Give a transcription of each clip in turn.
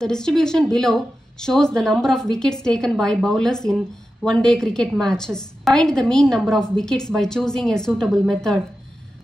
The distribution below shows the number of wickets taken by bowlers in one day cricket matches. Find the mean number of wickets by choosing a suitable method.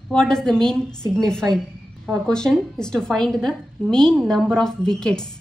What does the mean signify? Our question is to find the mean number of wickets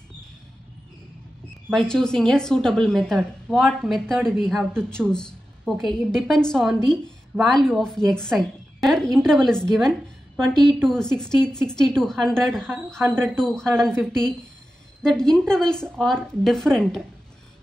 by choosing a suitable method. What method we have to choose? Okay, it depends on the value of xi. Here interval is given 20 to 60, 60 to 100, 100 to 150. The intervals are different.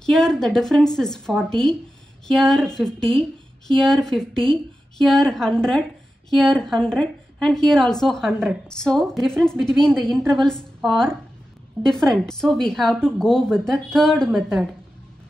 Here the difference is 40, here 50, here 50, here 100, here 100 and here also 100. So the difference between the intervals are different. So we have to go with the third method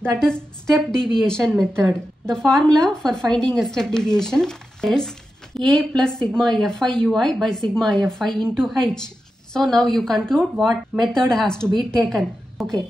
that is step deviation method. The formula for finding a step deviation is a plus sigma fi ui by sigma fi into h. So now you conclude what method has to be taken. Okay.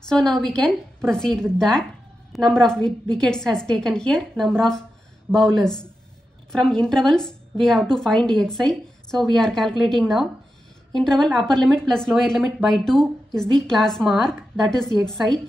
So now we can proceed with that. Number of wickets has taken here. Number of bowlers. From intervals we have to find xi. So we are calculating now. Interval upper limit plus lower limit by 2 is the class mark. That is xi.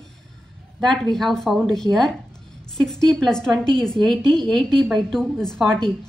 That we have found here. 60 plus 20 is 80. 80 by 2 is 40.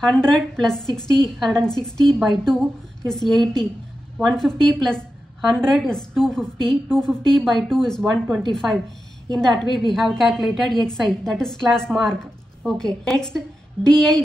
100 plus 60, 160 by 2 is 80. 150 plus 100 is 250. 250 by 2 is 125. In that way we have calculated xi that is class mark. Okay. Next di.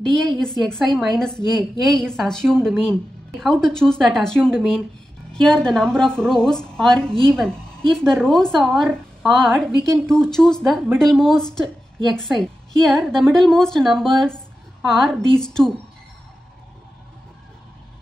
di is xi minus a. a is assumed mean. How to choose that assumed mean? Here the number of rows are even. If the rows are odd, we can choose the middlemost xi. Here the middlemost numbers are these two.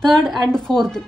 Third and fourth.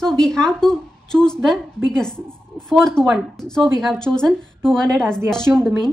So we have to choose the biggest fourth one. So we have chosen 200 as the assumed mean.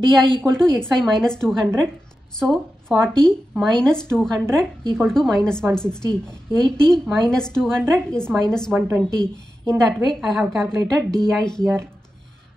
di equal to xi minus 200. So 40 minus 200 equal to minus 160. 80 minus 200 is minus 120. In that way I have calculated di here.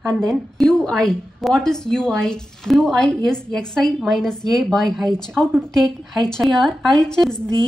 And then ui. What is ui? ui is xi minus a by h. How to take h? Here h is the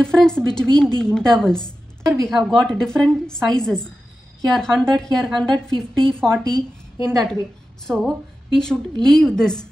difference between the intervals. Here we have got different sizes. Here 100, here 150, 40 in that way. So we should leave this.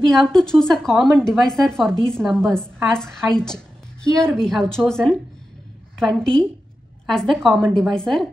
We have to choose a common divisor for these numbers as height. Here we have chosen 20 as the common divisor.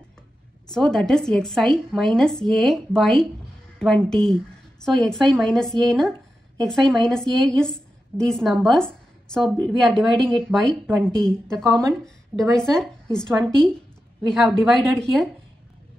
So that is xi minus a by 20. So xi minus a na xi minus a is these numbers. So we are dividing it by 20. The common divisor is 20. We have divided here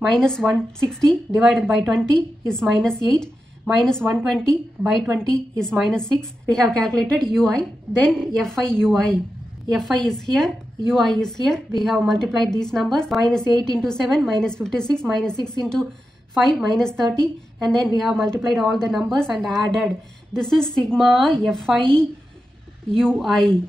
minus 160 divided by 20 is minus 8 minus 120 by 20 is minus 6. We have calculated ui. Then fi ui. fi is here. ui is here. We have multiplied these numbers. Minus 8 into 7 minus 56 minus 6 into 5 minus 30 and then we have multiplied all the numbers and added. This is sigma fi ui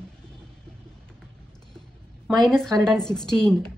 minus 116.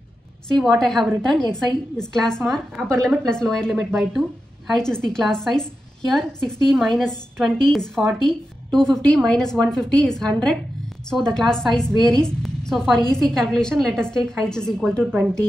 See what I have written. xi is class mark. Upper limit plus lower limit by 2. h is the class size. Here 60 minus 20 is 40. 250 minus 150 is 100. So the class size varies. So for easy calculation, let us take h is equal to 20.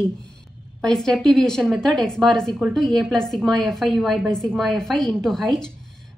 By step deviation method, x bar is equal to a plus sigma fi ui by sigma fi into h.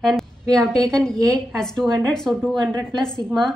And we have taken a as 200. So 200 plus sigma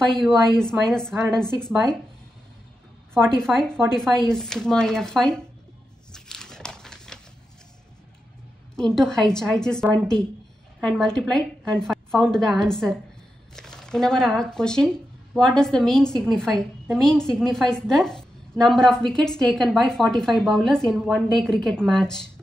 fi ui is minus 106 by 45. 45 is sigma fi into height. Height is 20 and multiplied and found the answer. In our uh, question, what does the mean signify? The mean signifies the number of wickets taken by 45 bowlers in one day cricket match.